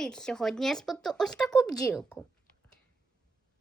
Привіт! Сьогодні я споту ось таку бджілку.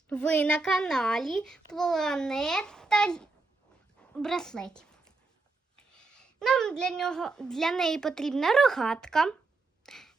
Ви на каналі Планета Браслетів. Нам для нього для неї потрібна рогатка,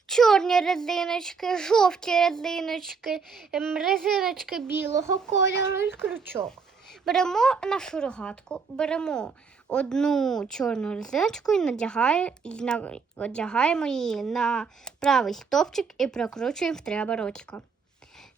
чорні резиночки, жовті резиночки, ем, резиночки білого кольору і крючок. Беремо нашу рогатку, беремо одну чорну резиночку і надягає- і надягаємо її на правий стовпчик і прокручуємо в три оборотика.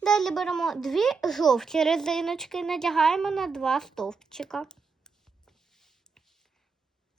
Далі беремо дві жовті резиночки, надягаємо на два стовпчика.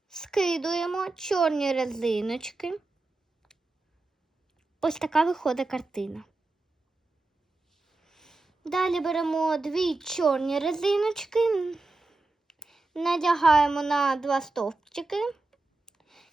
Скидуємо чорні резиночки. Ось така виходить картина. Далі беремо дві чорні резиночки, надягаємо на два стовпчики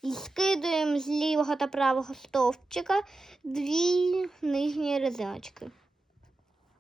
і скидуємо з лівого та правого стовпчика дві нижні резиночки.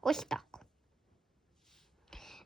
Ось так.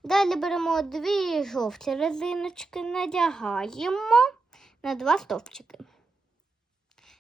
Далі беремо дві жовті резиночки, надягаємо на два стовпчики.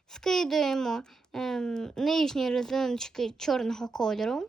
Скидуємо ем, нижні резиночки чорного кольору.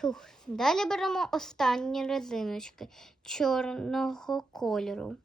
Фух. Далі беремо останні резиночки чорного кольору.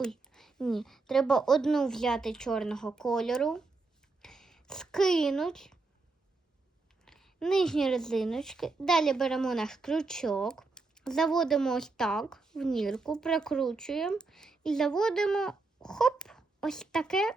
Ой, ні, треба одну взяти чорного кольору, скинуть нижні резиночки. Далі беремо наш крючок, заводимо ось так в нірку, прикручуємо і заводимо хоп, ось таке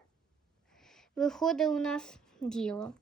виходить у нас діло.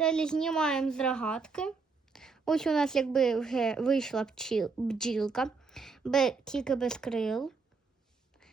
Далі знімаємо з рогатки. Ось у нас якби вже вийшла бджілка, тільки без крил.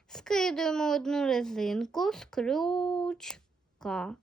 Скидуємо одну резинку з крючка.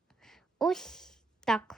Ось так.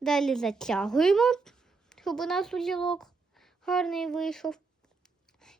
Далі затягуємо, щоб у нас узілок гарний вийшов.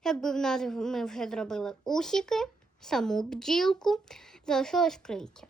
Якби в нас ми вже зробили усіки, саму бджілку, залишилось крильця.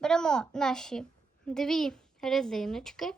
Беремо наші дві резиночки.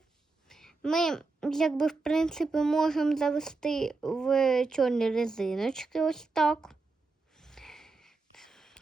Ми, якби, в принципі, можемо завести в чорні резиночки, ось так.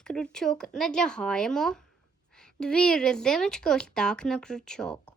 Крючок надягаємо дві резиночки ось так на крючок.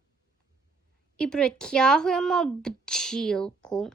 І протягуємо бджілку.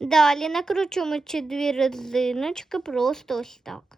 Далі накручуємо ці дві резиночки просто ось так.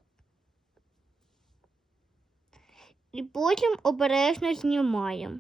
І потім обережно знімаємо.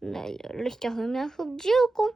Далі розтягуємо нашу бджілку.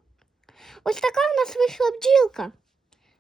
Ось така в нас вийшла бджілка.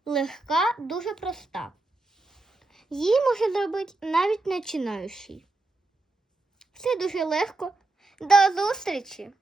Легка, дуже проста. Її може зробити навіть починаючий. Все дуже легко. До зустрічі!